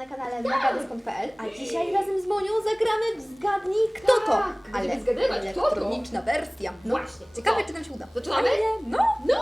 na kanale zagadeskąd.pl, a dzisiaj razem z Monią zagramy w Zgadnij Kto To, Tak, ale będziemy zgadywać, kto to. elektroniczna wersja. No, Właśnie. ciekawe Co? czy nam się uda. Zaczynamy? No. No!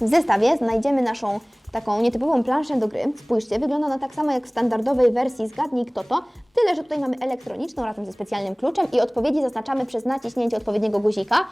W zestawie znajdziemy naszą taką nietypową planszę do gry. Spójrzcie, wygląda ona tak samo jak w standardowej wersji Zgadnij Kto To, tyle że tutaj mamy elektroniczną razem ze specjalnym kluczem i odpowiedzi zaznaczamy przez naciśnięcie odpowiedniego guzika.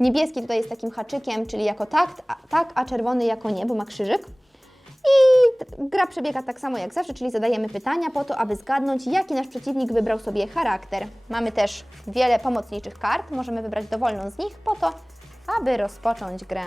Niebieski tutaj jest takim haczykiem, czyli jako tak, a, tak, a czerwony jako nie, bo ma krzyżyk. Gra przebiega tak samo jak zawsze, czyli zadajemy pytania po to, aby zgadnąć, jaki nasz przeciwnik wybrał sobie charakter. Mamy też wiele pomocniczych kart, możemy wybrać dowolną z nich po to, aby rozpocząć grę.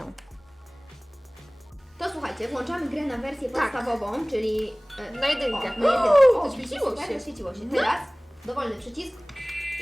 To słuchajcie, włączamy grę na wersję Tak. podstawową, czyli e, Na jedynkę. O, na jedynkę. O, O, zaświeciło super, się. Zaświeciło się. No. Teraz dowolny przycisk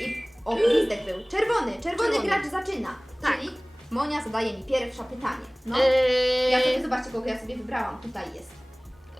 i o, gwizdek był. Czerwony, czerwony, Czerwony. gracz zaczyna. Tak. Czyli Monia zadaje mi pierwsze pytanie. No. Eee, Ja sobie, zobaczcie, kogo ja sobie wybrałam. Tutaj jest.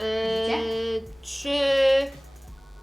Eee, czy...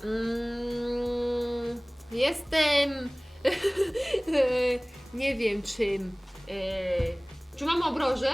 Mm, jestem... nie wiem czym. Eee, czy mam obroże?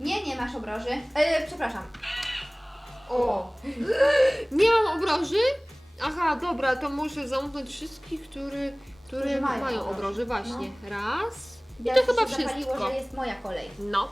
Nie, nie masz obroży. E, przepraszam. O! Nie mam obroży? Aha, dobra, to muszę zamknąć wszystkich, który, którzy Którzy mają mają, obroże. Właśnie. Raz. I to chyba się zapaliło, wszystko. że jest moja kolej. No,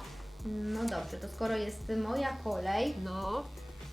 No dobrze, to skoro jest moja kolej, no.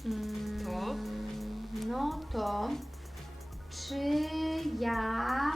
Mm, To? no to czy ja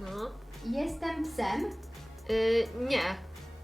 No. jestem psem? Yy, nie.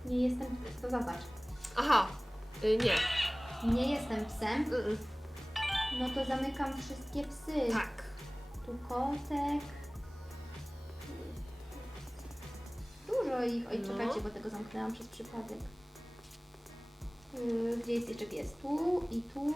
Nie jestem, to zobacz. Aha. Yy, nie. Nie jestem psem, Mm, no to zamykam wszystkie psy. Tak. Tu kotek. Dużo ich. Oj, No. czekajcie, bo tego zamknęłam przez przypadek. Yy, Gdzie jest jeszcze pies? Tu i tu.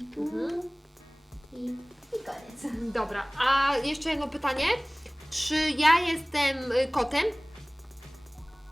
I tu. Mhm. I, I koniec. Dobra, a jeszcze jedno pytanie. Czy ja jestem y, kotem?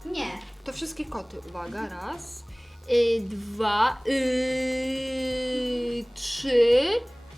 Nie. To wszystkie koty, uwaga, raz, y, dwa, y, trzy,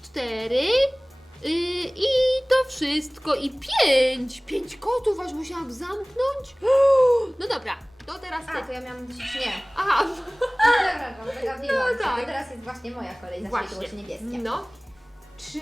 cztery y, i to wszystko i pięć. Pięć kotów aż musiałam zamknąć? No dobra, to teraz A, ty. to ja miałam myśleć nie. Aha, Przepraszam, wygapiłam No się. tak. To teraz jest właśnie moja kolej. Zaświeciło właśnie. się niebieskie. No, Czy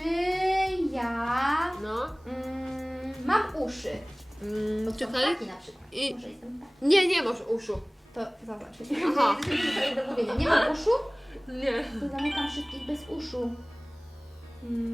ja no. mm, mam uszy? Mm, To są czekaj. ptaki na przykład. I- Może jestem ptak. Nie, nie masz uszu. To zobacz. Aha. Nie mam uszu? Nie. To zamykam wszystkich bez uszu. Mm.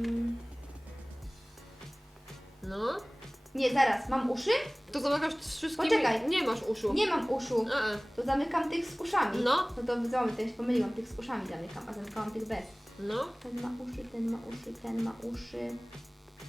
Nie, zaraz, mam uszy? To zamykasz z wszystkimi. Poczekaj. Nie masz uszu. Nie mam uszu. A, a. To zamykam tych z uszami. No. No to zobacz, się pomyliłam, tych z uszami zamykam, a zamykałam tych bez. No. Ten ma uszy, ten ma uszy, ten ma uszy.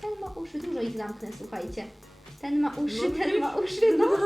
Ten ma uszy, dużo ich zamknę, słuchajcie. Ten ma uszy, No ten ma uszy, no.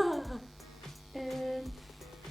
Y,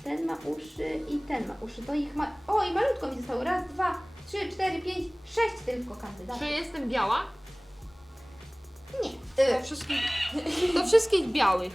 ten ma uszy i ten ma uszy. To ich ma... O, i malutko mi zostało. Raz, dwa, trzy, cztery, pięć, sześć tylko kandydatów. Czy jestem biała? Do Y, wszystkich, do wszystkich białych.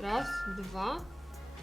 Raz, dwa.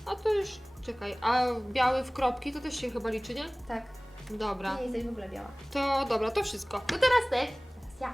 A to już, czekaj, a biały w kropki to też się chyba liczy, nie? tak, Dobra. nie jesteś w ogóle biała. To dobra, to wszystko. To teraz ty. Teraz ja.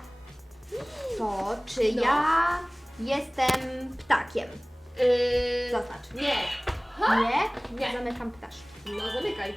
To czy No. ja jestem ptakiem? Yy, Zaznacz. nie. Nie? Nie. Zamykam ptaszki. No zamykaj.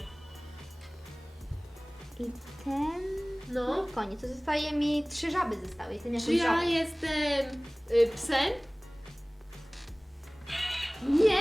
I ten... No. Koniec. To zostaje mi trzy żaby zostały. Jestem jakąś Czy ja żabą. jestem y, psem? Nie?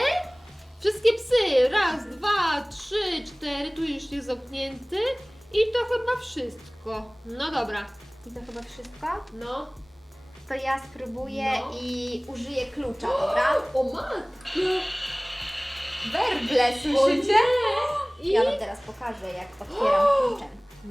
Wszystkie psy. Raz, dwa, trzy, cztery. Tu już jest zamknięty. I to chyba wszystko. No dobra. I to chyba wszystko. No. To ja spróbuję No. i użyję klucza, dobra? O matko. Werble, O nie. I... Ja wam teraz pokażę, jak otwieram kluczem.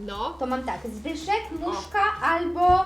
No. To mam tak, Zbyszek, Muszka albo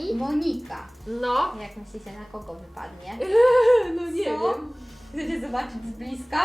I? Monika. No. Jak myślicie, na kogo wypadnie? No nie Co? wiem. Chcecie zobaczyć z bliska?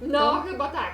No, chyba tak.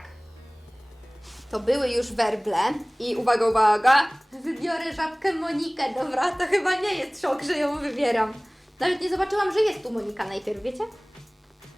To były już werble i uwaga, uwaga, wybiorę żabkę Monikę, dobra? To chyba nie jest szok, że ją wybieram. Nawet nie zobaczyłam, że jest tu Monika najpierw, wiecie?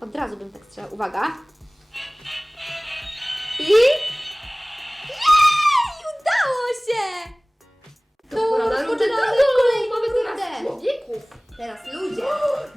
Od razu bym tak strzela. Uwaga. I... To rozpoczynamy drugą. kolejną Mamy teraz człowieków. Teraz ludzie.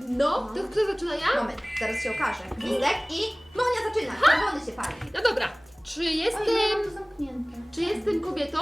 No, to kto zaczyna ja? Moment, zaraz się okaże. Gwizdek i Monia zaczyna. Czerwony się pali. No dobra. Czy Oj, ja jestem... mam to zamknięte. Czy jestem kobietą?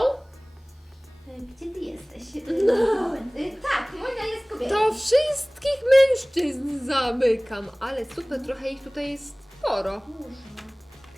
E, Gdzie ty jesteś? E, Moment. E, Tak, Monia jest kobietą. To wszystkich mężczyzn zamykam, ale super, trochę ich tutaj jest sporo.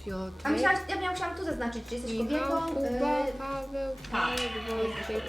Piotr, A myślałaś, ja miałam chciałam tu zaznaczyć, czy jesteś Michał, kobietą. Kuba, e, Paweł, tak. Paweł, Wojciech,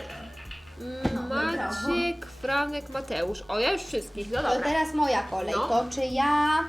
mm, No, Maciek, Franek, Mateusz. O, ja już wszystkich, no To dobra. teraz moja kolej. No. To czy ja...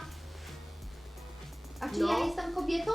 A czy No. ja jestem kobietą?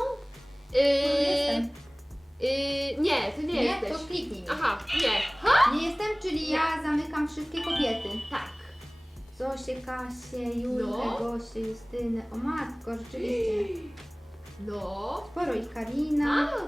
Yy, jestem. yy, nie, ty nie, Nie, jesteś. to kliknij. Aha, nie. Ha? Nie jestem, czyli ja zamykam wszystkie kobiety. Tak. Zosię, Kasię, Julkę, No. Gosię, Justynę. O matko, rzeczywiście. No. Sporo ich Karina, Tak.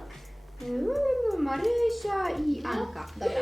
Marysia i No. Anka. Dobra.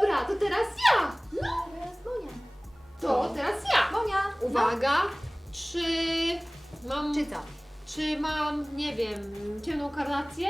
Dobra, to teraz ja. No, teraz Monia. To teraz ja. Monia. Uwaga, czy mam, No. Czy co? czy mam, nie wiem, ciemną karnację?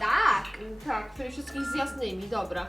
Tak. Tak, czyli wszystkich z jasnymi, dobra.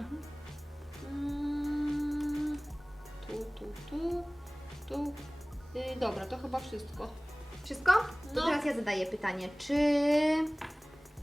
Mm, tu, tu, tu, tu. Y, dobra, to chyba wszystko. Wszystko? To No. teraz ja zadaję pytanie. Czy...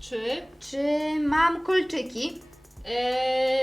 Czy Czy mam kolczyki?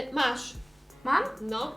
y, masz? Mam? No.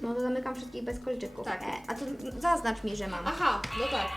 No to zamykam wszystkich bez kolczyków. Tak. E, a to zaznacz mi, że mam. Aha, no tak.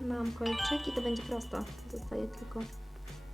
Mam kolczyki, to będzie prosto. Zostaje tylko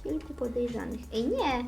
kilku podejrzanych. Ej, nie!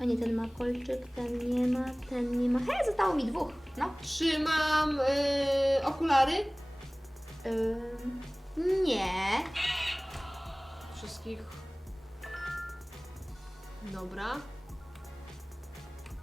A nie, ten ma kolczyk, ten nie ma, ten nie ma. Hej, zostało mi dwóch. No. Czy mam y, okulary? Ym, nie. Wszystkich. Dobra.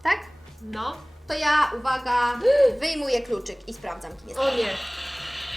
Tak? No. To ja, uwaga, wyjmuję kluczyk i sprawdzam, kim jest. O nie.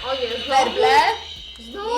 O nie, znowu. Werble. Znowu.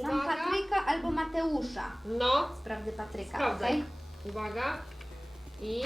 I mam Uwaga. Patryka albo Mateusza. No. Sprawdzę Patryka, Sprawdzaj. okej? Uwaga. I...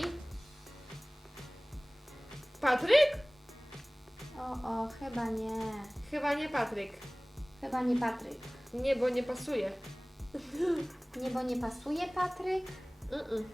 Patryk? O, o, chyba nie. Chyba nie Patryk. Chyba nie Patryk. Nie, bo nie pasuje. Nie, bo nie pasuje Patryk? Mm-mm.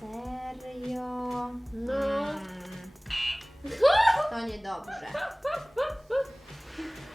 Serio? No. Mm. To niedobrze.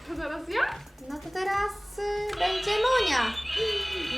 To teraz ja? No to teraz y, będzie Monia.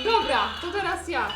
Dobra, to teraz ja.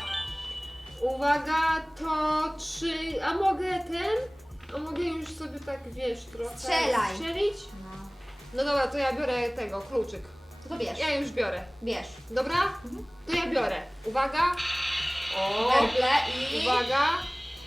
Uwaga, to czy... A mogę ten? A mogę już sobie tak, wiesz, trochę Strzelaj. strzelić? No. No dobra, to ja biorę tego, kluczyk. To, to bierz. Ja już biorę. Bierz. Dobra? To ja biorę. Uwaga. O, Werble i... uwaga.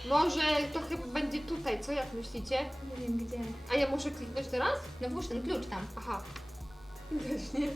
Może to chyba będzie tutaj, co jak myślicie? Nie wiem gdzie. A ja muszę kliknąć teraz? No włóż ten klucz tam. Aha. Też nie.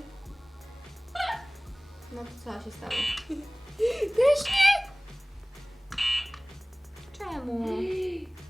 No to co się stało? Też nie! Czemu?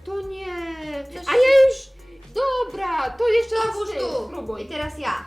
To nie. Coś- A ja już... Dobra, to jeszcze To raz włóż ty, tu. I spróbuj. teraz ja.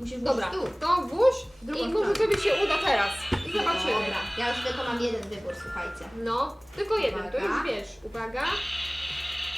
Musisz włóż Dobra, tu. to włóż Drugą i może stronę. tobie się uda teraz. Zobaczymy. Dobra. Ja już tylko mam jeden wybór, słuchajcie. No, tylko jeden, to Uwaga. już wiesz. Uwaga.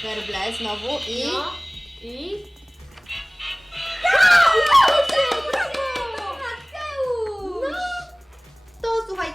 Werble znowu i... No. I... Mateusz!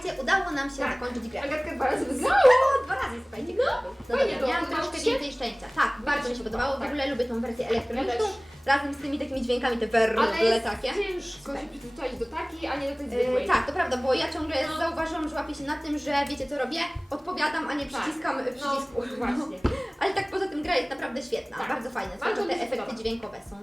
Słuchajcie, udało nam się Tak. zakończyć grę. Agatka dwa razy wygrała. O, dwa razy, słuchajcie, No, no, no fajnie dobra, miałam troszkę ci się? więcej szczęścia. Tak, bardzo mi się podobało. W tak. ogóle lubię tą wersję elektroniczną. Też. Razem z tymi takimi dźwiękami, te Ale werble jest takie. ciężko się przyzwyczaić do takiej, a nie do tej Yy, zwykłej. tak, to prawda, bo ja ciągle No. zauważyłam, że łapię się na tym, że wiecie co robię? Odpowiadam, a nie Tak. przyciskam y, przycisku. No, właśnie. Ale tak poza tym gra jest naprawdę świetna, Tak. bardzo fajna. Bardzo Zwłaszcza mi te się efekty podoba. dźwiękowe są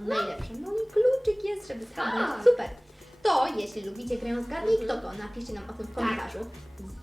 najlepsze. No i kluczyk jest, żeby. Tak. Super. To jeśli lubicie grę Zgadnij Kto To, napiszcie nam o tym w Tak. komentarzu.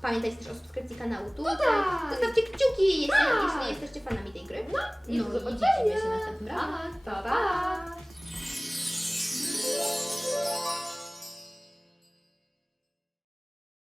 Pamiętajcie też o subskrypcji kanału tu. tak. Zostawcie kciuki, jeśli, Tak. jeśli jesteście fanami tej gry. No, i No do i zobaczenia. widzimy się następnym razem. Pa, pa, pa.